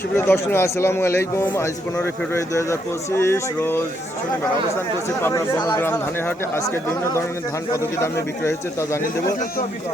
সুপ্রিয় দর্শক আসসালামু আলাইকুম। আজ পনেরোই ফেব্রুয়ারি দু হাজার পঁচিশ রোজ শনিবার অবস্থান করছে পাবনার বনগ্রাম ধানের হাটে আজকে বিভিন্ন ধরনের ধান কত কি দামে বিক্রি হয়েছে তা জানিয়ে দেবো।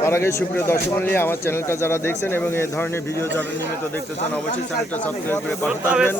তার আগে সুপ্রিয় দর্শক নিয়ে আমার চ্যানেলটা যারা দেখছেন এবং এই ধরনের ভিডিও যারা নিয়মিত দেখতে চান অবশ্যই চ্যানেলটা সাবস্ক্রাইব করে পাশে থাকবেন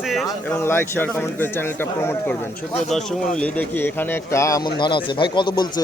এবং লাইক শেয়ার কমেন্ট করে চ্যানেলটা প্রমোট করবেন। সুপ্রিয় দর্শক মন্ডলী দেখি এখানে একটা আমন ধান আছে। ভাই কত বলছে?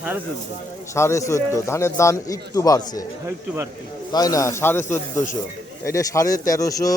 সাড়ে চোদ্দ। সাড়ে চোদ্দ। ধানের দাম একটু বাড়ছে। একটু বাড়তি তাই না? সাড়ে চোদ্দোশো। এটা সাড়ে তেরোশো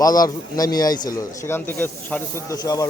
বাজার নামিয়ে আইছিল। সেখান থেকে সাড়ে চোদ্দোশো আবার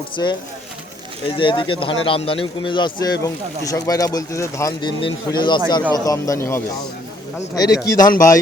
উঠছে। এই যে এদিকে ধানের আমদানিও কমে যাচ্ছে এবং কৃষক ভাইরা বলতেছে ধান দিন দিন ফুরিয়ে যাচ্ছে আর কত আমদানি হবে। এটা কি ধান ভাই?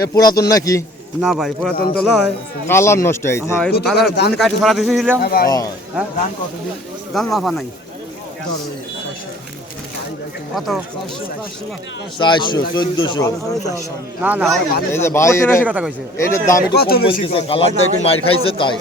এ পুরাতন নাকি? না ভাই পুরাতন তো লয়। কালার নষ্ট হয়েছে। হ্যাঁ কালার ধান কাটি ছড়া দিয়েছিলাম। হ্যাঁ। হ্যাঁ? ধান মাফা নাই। কত চারশো চোদ্দোশো। না না এই যে ভাই প্রতি কথা কইছে। এটার দাম একটু কম বলতেছে কালারটা একটু মার খাইছে তাই।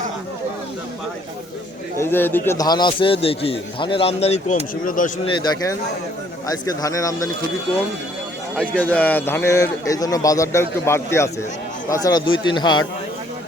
এই যে এদিকে ধান আছে দেখি। ধানের আমদানি কম সুপ্রিয় দর্শক এই দেখেন। আজকে ধানের আমদানি খুবই কম। আজকে ধানের এই জন্য বাজারটা একটু বাড়তি আছে। তাছাড়া দুই তিন হাট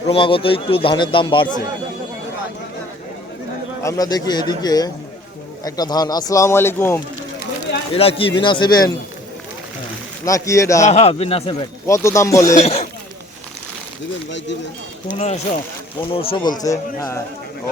ক্রমাগত একটু ধানের দাম বাড়ছে। আমরা দেখি এদিকে একটা ধান। আসসালামু আলাইকুম। এরা কি বিনা সেভেন? নাকি এটা? হ্যাঁ বিনা সেভেন। কত দাম বলে? পনেরোশো। পনেরোশো বলছে? হ্যাঁ। ও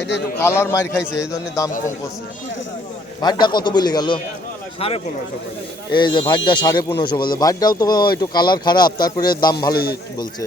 এটা একটু কালার মার খাইছে এই জন্য দাম কম করছে। ভাটটা কত বলে গেল? সাড়ে পনেরোশো এই যে ভাটটা সাড়ে পনেরোশো বলছে ভাটটাও তো একটু কালার খারাপ তারপরে দাম ভালোই বলছে।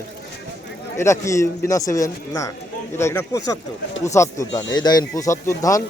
এটা কি বিনা সেভেন? না এটা এটা পঁচাত্তর। পঁচাত্তর ধান। এই দেখেন পঁচাত্তর ধান।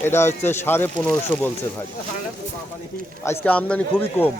এটা হচ্ছে সাড়ে পনেরোশো বলছে ভাই। আজকে আমদানি খুবই কম।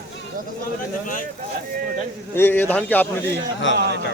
এ- ধান কি আপনারই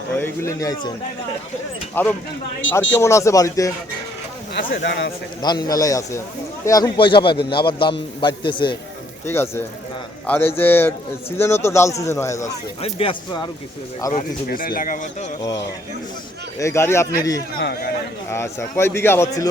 ও, এইগুলি নিয়ে আইছেন। আরও আর কেমন আছে বাড়িতে? ধান মেলায় আছে। এখন পয়সা পাবেন না আবার দাম বাড়তেছে। ঠিক আছে? আর এই যে সিজনও তো ডাল সিজন হয়ে যাচ্ছে। আরও কিছু বুঝছে ও। এই গাড়ি আপনারই হ্যাঁ আচ্ছা কয় বিঘা আবার ছিল?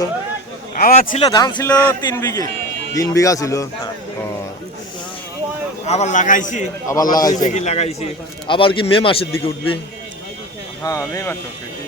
আওয়াজ ছিল ধান ছিল তিন বিঘে। তিন বিঘা ছিল। আবার লাগাইছি। আবার দুই লাগাইছেন। লাগাইছি। আবার কি মে মাসের দিকে উঠবি? হ্যাঁ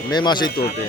মে মাসেই তো ওঠে।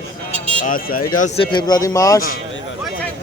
আচ্ছা এটা হচ্ছে ফেব্রুয়ারি মাস।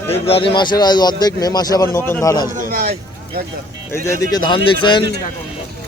ফেব্রুয়ারি মাসের আজ অর্ধেক মে মাসে আবার নতুন ধান আসবে। এই যে এদিকে ধান দেখছেন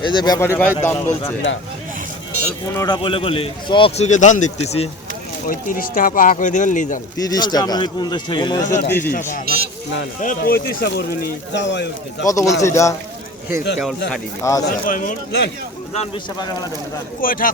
এই যে ব্যাপারী ভাই দাম বলছে। তাহলে পনেরোটা বলে বলে চক চুকে ধান দেখতেছি। ওই তিরিশ টাকা করে দেবেন নিয়ে যান তিরিশ টাকা পঞ্চাশ টাকা পনেরোশো তিরিশ পঁয়ত্রিশটা পড়বে নি কত বলছে এটা কেবল ছাড়ি আচ্ছা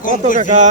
কত টাকা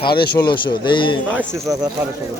সাড়ে ষোলোশো দেই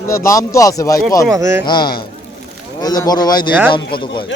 না, দাম তো আছে ভাই কম হ্যাঁ এই যে বড় ভাই দেই দাম কত কয়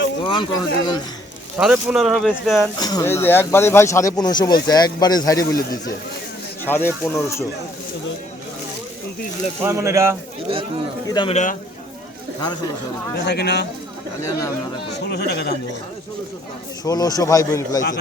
সাড়ে পনেরো হবে স্প্যান। এই যে একবারে ভাই সাড়ে পনেরোশো বলছে একবারে ঝাড়ে বলে দিছে সাড়ে পনেরোশো। কয় এটা? কি দাম এটা? ষোলোশো ভাই বোন ফেলাইছে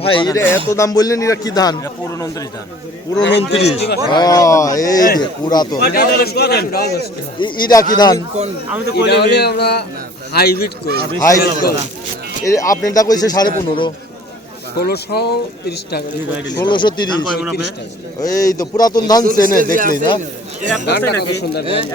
ভাই এটা এত দাম বললেন এটা কি ধান? এটা ধান। পুরো উনত্রিশ? এই যে পুরাতন। এটা কি ধান? আমি তো কইলে আমরা হাইব্রিড আপনারটা কইছে সাড়ে পনেরো। ষোলোশো তিরিশ টাকা। ষোলোশো তিরিশ। এই তো পুরাতন ধান চেনে দেখলেই না?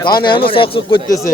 ধান এখনও চকচক করতেছে।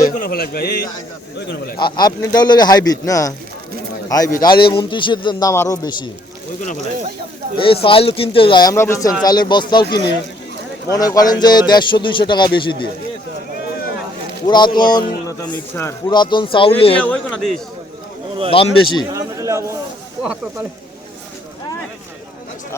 আ- আপনারটা হলো হাইব্রিড না? হাইব্রিড। আর এই উনত্রিশের দাম আরও বেশি। এই চাল কিনতে যায়, আমরা বুঝছেন, চালের বস্তাও কিনি। মনে করেন যে দেড়শো, দুইশো টাকা বেশি দিয়ে। পুরাতন পুরাতন চাউলের দাম বেশি।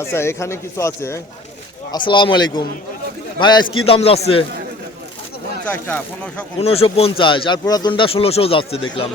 আচ্ছা এখানে কিছু আছে। আসসালামু আলাইকুম। ভাই, আজ কি দাম যাচ্ছে? পনেরোশো পঞ্চাশ। আর পুরাতনটা ষোলোশো যাচ্ছে দেখলাম।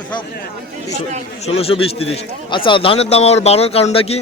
ষোলোশো বিশ তিরিশ। আচ্ছা ধানের দাম আবার বাড়ার কারণটা কি?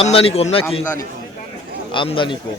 আমদানি কম নাকি? আমদানি কম।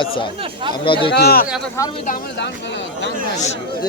আচ্ছা আমরা দেখি।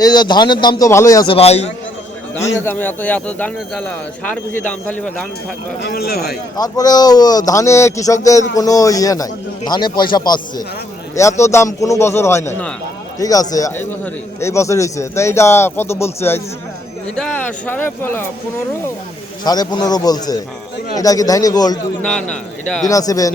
এই যে ধানের দাম তো ভালোই আছে ভাই। তারপরেও ধানে কৃষকদের কোনো ইয়ে নাই। ধানে পয়সা পাচ্ছে। এত দাম কোনো বছর হয় না। ঠিক আছে। এই বছরই। বছর হয়েছে। তাই এটা কত বলছে আজ? এটা সাড়ে পনেরো। সাড়ে পনেরো বলছে। এটা কি ধাইনি গোল্ড না না এটা বিনা seven?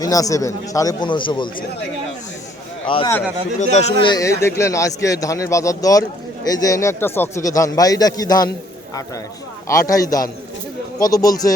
বিনা সেভেন সাড়ে পনেরোশো বলছে। আচ্ছা সুপ্রিয় এই দেখলেন আজকে ধানের বাজার দর। এই যে এনে একটা চকচকে ধান। ভাই এটা কি ধান? আঠাশ। ধান। কত বলছে?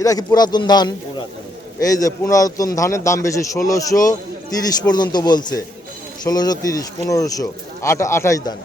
এটা কি পুরাতন ধান? এই যে পুরাতন ধানের দাম বেশি ষোলোশো তিরিশ পর্যন্ত বলছে। ষোলোশো তিরিশ পনেরোশো আটা আঠাশ ধান।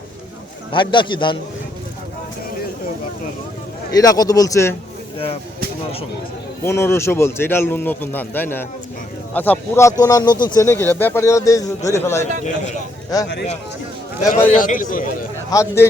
ভাইডা কি ধান? এটা কত বলছে? পনেরোশো বলছে। এটা হলো নতুন ধান তাই না? আচ্ছা পুরাতন আর নতুন চেনে কি ব্যাপারীরা দিয়ে ধরে ফেলায়। হ্যাঁ? ব্যাপারীরা হাত দিয়ে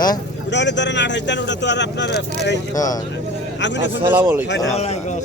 হ্যাঁ? ওটা হলে ধরেন আঠাশ দান ওটা তো আর আপনার হ্যাঁ। আসসালামু আলাইকুম।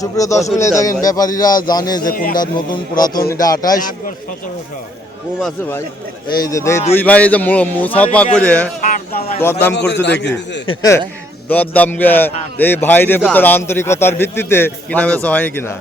সুপ্রিয় দর্শক এই দেখেন ব্যাপারীরা জানে যে কোনটা নতুন পুরাতন এটা আঠাশ। কম আছে ভাই। এই যে দুই ভাই যে মুসাফা করে দরদাম করছে দেখি। দরদাম আহ, এই ভাইদের ভিতর আন্তরিকতার ভিত্তিতে কিনা বেচা হয় কিনা?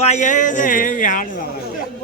ভাই এই যে এই হাল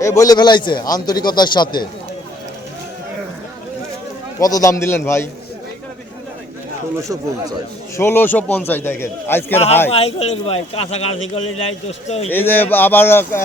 এই বলে ফেলাইছে আন্তরিকতার সাথে। কত দাম দিলেন ভাই? ষোলোশো পঞ্চাশ। ষোলোশো পঞ্চাশ দেখেন আজকের হাই ভাই গেলে ভাই কাছাকাছি গেলে নাই দোস্ত এই যে আবার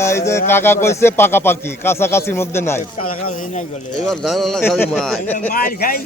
এই যে কাকা কইছে পাকাপাকি কাছাকাছির মধ্যে নাই। কাছাকাছি নাই গেলে। এবার ধান আলা খাবি মাছ মার খাই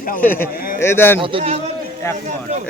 এই দেন।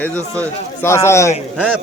এই যে চাচা হ্যাঁ।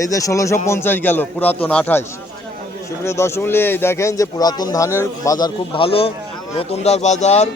এই যে ষোলোশো পঞ্চাশ গেল পুরাতন আঠাশ। সুপ্রিয় দর্শক এই দেখেন যে পুরাতন ধানের বাজার খুব ভালো নতুনটার বাজার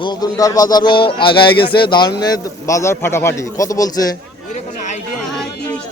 নতুনটার বাজারও আগায় গেছে, ধানের বাজার ফাটাফাটি। কত বলছে?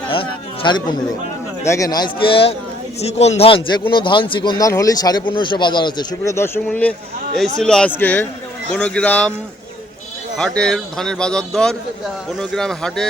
হ্যাঁ? সাড়ে পনেরো। দেখেন, আজকে চিকন ধান, যে কোনো ধান, চিকন ধান হলেই সাড়ে পনেরোশো বাজার আছে। সুপ্রিয় দর্শক মূল্যে এই ছিল আজকে বনগ্রাম হাটের ধানের বাজার দর। বনগ্রাম হাটে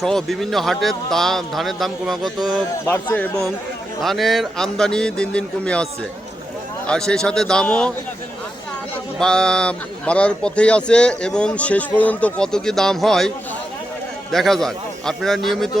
সহ বিভিন্ন হাটের দাম ধানের দাম ক্রমাগত বাড়ছে এবং ধানের আমদানি দিন দিন কমে আসছে। আর সেই সাথে দামও বাড়ার পথেই আছে এবং শেষ পর্যন্ত কত কি দাম হয়, দেখা যাক। আপনারা নিয়মিত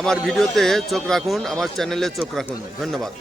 আমার ভিডিওতে চোখ রাখুন, আমার চ্যানেলে চোখ রাখুন। ধন্যবাদ।